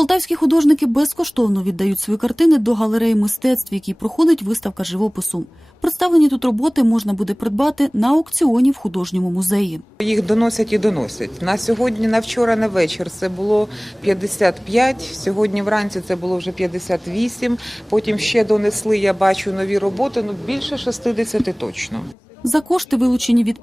Полтавські художники безкоштовно віддають свої картини до галереї мистецтв, в проходить виставка живопису. Представлені тут роботи можна буде придбати на аукціоні в художньому музеї. Їх доносять і доносять. На сьогодні, на вчора, на вечір це було 55, сьогодні вранці це було вже 58, потім ще донесли, я бачу, нові роботи, ну більше 60 точно. За кошти, вилучені від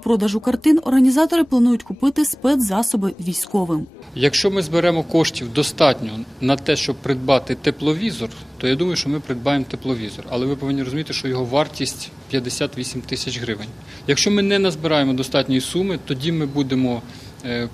продажу картин, організатори планують купити спецзасоби військовим. Якщо ми зберемо коштів достатньо на те, щоб придбати тепловізор, то я думаю, що ми придбаємо тепловізор. Але ви повинні розуміти, що його вартість 58 тисяч гривень. Якщо ми не назбираємо достатньої суми, тоді ми будемо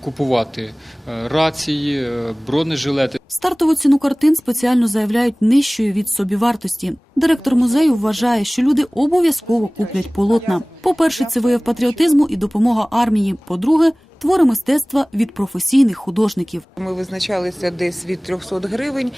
купувати е, рації, е, бронежилети. Стартову ціну картин спеціально заявляють нижчою від собівартості. Директор музею вважає, що люди обов'язково куплять полотна. По-перше, це вияв патріотизму і допомога армії. По-друге, твори мистецтва від професійних художників. Ми визначалися десь від 300 гривень.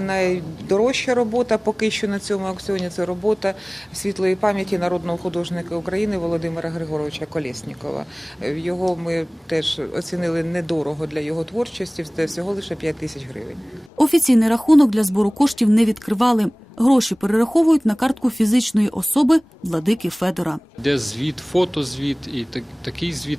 Найдорожча робота поки що на цьому аукціоні це робота світлої пам'яті народного художника України Володимира Григоровича Колєснікова. Е, Його ми теж оцінили недорого для його творчості, це всього лише 5 тисяч гривень. Офіційний рахунок для збору коштів не відкривали. Гроші перераховують на картку фізичної особи владики Федора. Де звіт, фотозвіт і так- такий звіт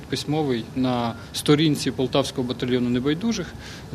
письмовий на сторінці Полтавського батальйону небайдужих,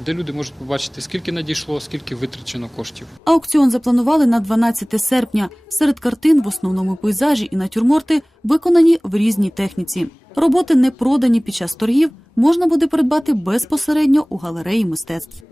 де люди можуть побачити, скільки надійшло, скільки витрачено коштів. Аукціон запланували на 12 серпня. Серед картин в основному пейзажі і натюрморти виконані в різній техніці. Роботи, не продані під час торгів, можна буде придбати безпосередньо у галереї мистецтв.